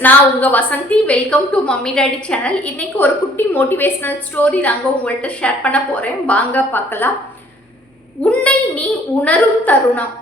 நான் உங்க Vasanthi welcome to mummy daddy channel இன்னைக்கு ஒரு குட்டி மோட்டிவேஷனல் ஸ்டோரி நாங்க உங்கள்கிட்ட ஷேர் பண்ண போறேன். வாங்க பார்க்கலாம். உன்னை நீ உணரும் தருணம்.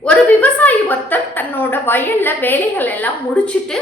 ஒரு விவசாயி ஒருத்தர் தன்னோட வயல்ல வேலைகள் எல்லாம் முடிச்சிட்டு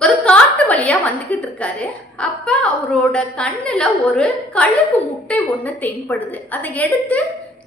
ஒரு காட்டு வழியா வந்துகிட்டு இருக்காரு. அப்ப அவரோட கண்ணுல ஒரு கழுகு முட்டை ஒண்ணு தென்படுது அதை எடுத்து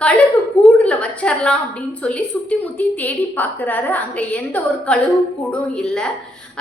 கழுகு கூடுல வச்சிடலாம் அப்படின்னு சொல்லி சுத்தி முத்தி தேடி பார்க்குறாரு அங்க எந்த ஒரு கழுகு கூடும் இல்லை.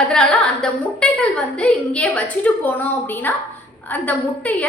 அதனால அந்த முட்டைகள் வந்து இங்கே வச்சுட்டு போனோம் அப்படின்னா அந்த முட்டைய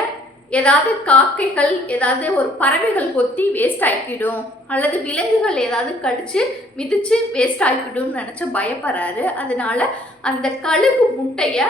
ஏதாவது காக்கைகள் ஏதாவது ஒரு பறவைகள் கொத்தி வேஸ்ட் ஆக்கிடும். அல்லது விலங்குகள் ஏதாவது கடிச்சு மிதிச்சு வேஸ்ட் ஆக்கிடும்னு நினச்சி பயப்படுறாரு. அதனால அந்த கழுகு முட்டையை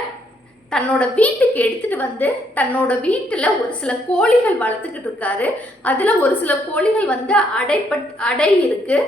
தன்னோட வீட்டுக்கு எடுத்துட்டு வந்து தன்னோட வீட்டில் ஒரு சில கோழிகள் வளர்த்துக்கிட்டு இருக்காரு. அதில் ஒரு சில கோழிகள் வந்து அடைப்பட் அடை இருக்கு.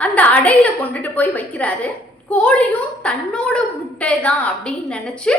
அந்த அடையில கொண்டுட்டு போய் வைக்கிறாரு. கோழியும் தன்னோட முட்டை தான் அப்படின்னு நினச்சி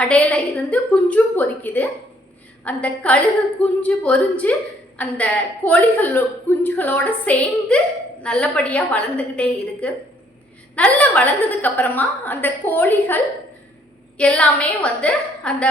அடையில இருந்து குஞ்சும் பொரிக்குது அந்த கழுகு குஞ்சு பொரிஞ்சு அந்த கோழிகள் குஞ்சுகளோட சேர்ந்து நல்லபடியாக வளர்ந்துக்கிட்டே இருக்கு. நல்லா வளர்ந்ததுக்கு அப்புறமா அந்த கோழிகள் எல்லாமே வந்து அந்த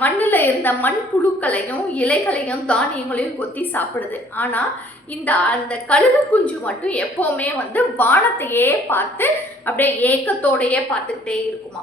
மண்ணில் இருந்த மண் புழுக்களையும் இலைகளையும் தானியங்களையும் கொத்தி சாப்பிடுது. ஆனால் இந்த அந்த கழுகு குஞ்சு மட்டும் எப்போவுமே வந்து வானத்தையே பார்த்து அப்படியே ஏக்கத்தோடையே பார்த்துக்கிட்டே இருக்குமா.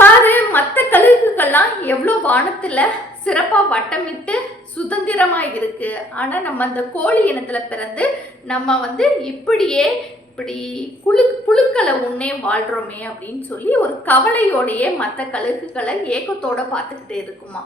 பாரு மற்ற கழுகுகள்லாம் எவ்வளோ வானத்தில் சிறப்பாக வட்டமிட்டு சுதந்திரமாக இருக்கு. ஆனால் நம்ம அந்த கோழி இனத்தில் பிறந்து நம்ம வந்து இப்படியே இப்படி குழு புழுக்களை உன்னே வாழ்கிறோமே அப்படின்னு சொல்லி ஒரு கவலையோடையே மற்ற கழுகுகளை ஏக்கத்தோட பார்த்துக்கிட்டே இருக்குமா.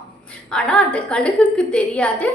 ஆனால் அந்த கழுகுக்கு தெரியாது.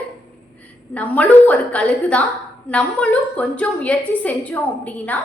நம்மளும் ஒரு கழுகு தான் நம்மளும் கொஞ்சம் முயற்சி செஞ்சோம் அப்படின்னா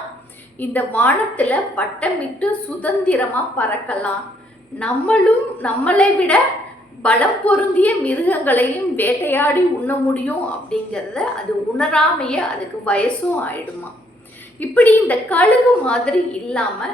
இந்த வானத்தில் வட்டமிட்டு சுதந்திரமாக பறக்கலாம். நம்மளும் நம்மளை விட பலம் பொருந்திய மிருகங்களையும் வேட்டையாடி உண்ண முடியும் அப்படிங்கிறத அது உணராமையே அதுக்கு வயசும் ஆயிடுமா. இப்படி இந்த கழுகு மாதிரி இல்லாம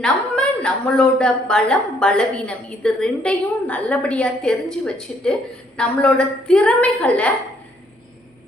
நம்ம நம்மளோட பலம் பலவீனம் இது ரெண்டையும் நல்லபடியா தெரிஞ்சு வச்சுட்டு நம்மளோட திறமைகளை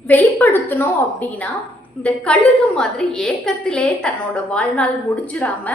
வெளிப்படுத்தணும் அப்படின்னா இந்த கழுகு மாதிரி ஏக்கத்திலே தன்னோட வாழ்நாள் முடிஞ்சிடாம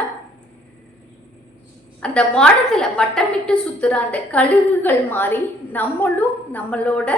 அந்த வானத்தில் வட்டமிட்டு சுத்துற அந்த கழுகுகள் மாதிரி நம்மளும் நம்மளோட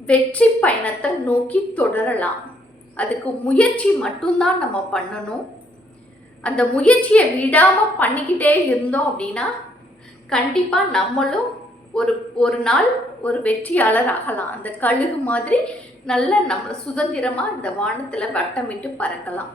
வெற்றி பயணத்தை நோக்கி தொடரலாம். அதுக்கு முயற்சி மட்டும்தான் நம்ம பண்ணணும். அந்த முயற்சியை விடாமல் பண்ணிக்கிட்டே இருந்தோம் அப்படின்னா கண்டிப்பாக நம்மளும் ஒரு ஒரு நாள் ஒரு வெற்றியாளர் ஆகலாம். அந்த கழுகு மாதிரி நல்ல நம்ம சுதந்திரமாக இந்த வானத்தில் வட்டமிட்டு பறக்கலாம்.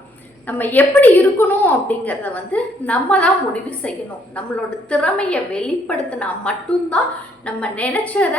நம்ம எப்படி இருக்கணும் அப்படிங்கிறத வந்து நம்ம தான் முடிவு செய்யணும். நம்மளோட திறமையை வெளிப்படுத்தினா மட்டும்தான் நம்ம நினச்சத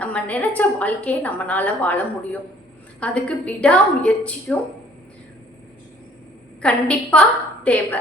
நம்ம நினச்ச வாழ்க்கையை நம்மளால வாழ முடியும். அதுக்கு விடாமுயற்சியும் கண்டிப்பாக தேவை.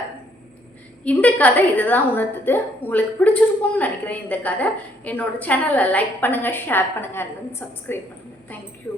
இந்த கதை இதை தான் உணர்த்துது உங்களுக்கு பிடிச்சிருக்கும்னு நினைக்கிறேன் இந்த கதை. என்னோட சேனலை லைக் பண்ணுங்கள் ஷேர் பண்ணுங்கள் அண்ட் சப்ஸ்கிரைப் பண்ணுங்கள் தேங்க்யூ